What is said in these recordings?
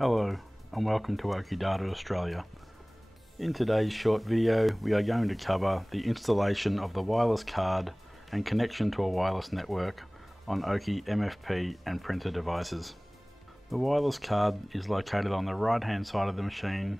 Hello and welcome to Oki Data Australia. In today's short video we are going to cover the installation of the wireless card and connection to a wireless network on Oki MFP and printer devices. The wireless card is located on the right hand side of the machine.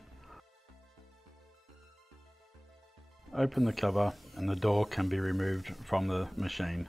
Open the cover and the door can be removed from the machine.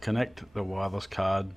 Connect the wireless card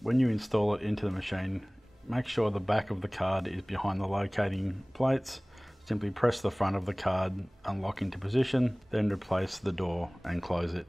when you install it into the machine, make sure the back of the card is behind the locating plates. Simply press the front of the card, unlock into position, then replace the door and close it.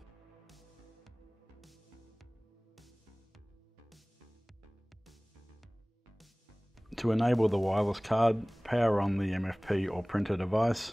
To enable the wireless card, power on the MFP or printer device,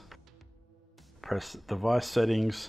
press device settings,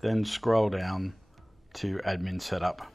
then scroll down to admin setup.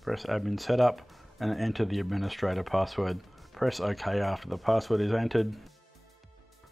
Press admin setup and enter the administrator password. Press OK after the password is entered.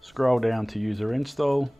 Scroll down to user install.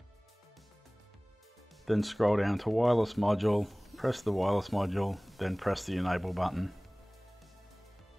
Then scroll down to wireless module. Press the wireless module, then press the enable button.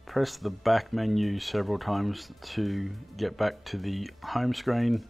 Press the back menu several times to get back to the home screen.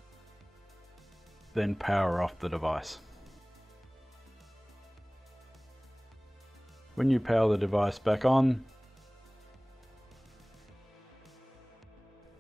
Then power off the device. When you power the device back on,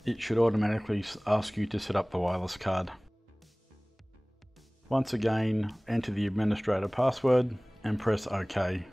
it should automatically ask you to set up the wireless card. Once again, enter the administrator password and press OK.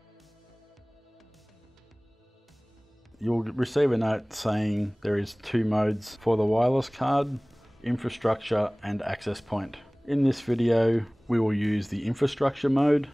You'll receive a note saying there is two modes for the wireless card, infrastructure and access point. In this video, we will use the infrastructure mode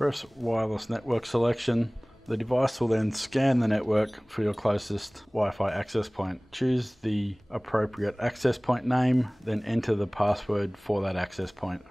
Press wireless network selection. The device will then scan the network for your closest Wi-Fi access point. Choose the appropriate access point name, then enter the password for that access point.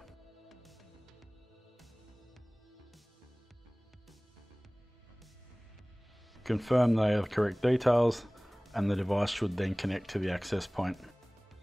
Confirm they are the correct details and the device should then connect to the access point.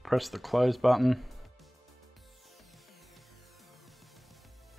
Press the close button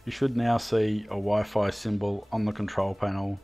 You should now see a Wi-Fi symbol on the control panel.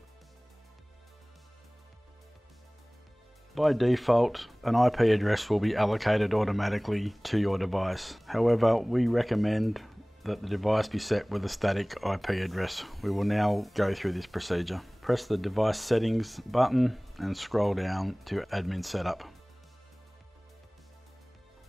By default, an IP address will be allocated automatically to your device. However, we recommend that the device be set with a static IP address. We will now go through this procedure. Press the device settings button and scroll down to admin setup.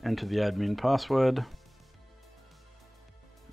Enter the admin password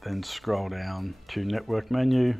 then scroll down to network menu,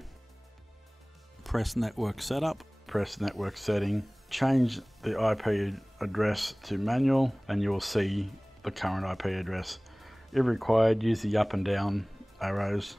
press network setup, press network setting, change the IP address to manual and you will see the current IP address. If required, use the up and down arrows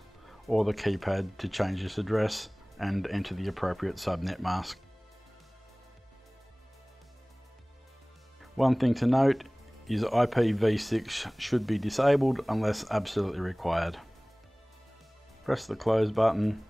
or the keypad to change this address and enter the appropriate subnet mask. One thing to note is IPv6 should be disabled unless absolutely required. Press the close button,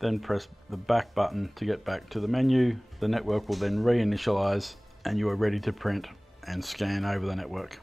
then press the back button to get back to the menu. The network will then reinitialize and you are ready to print and scan over the network.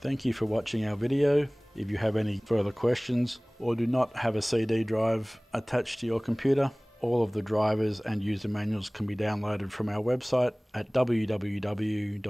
Thank you for watching our video. If you have any further questions or do not have a CD drive attached to your computer, all of the drivers and user manuals can be downloaded from our website at www.oki.com.au.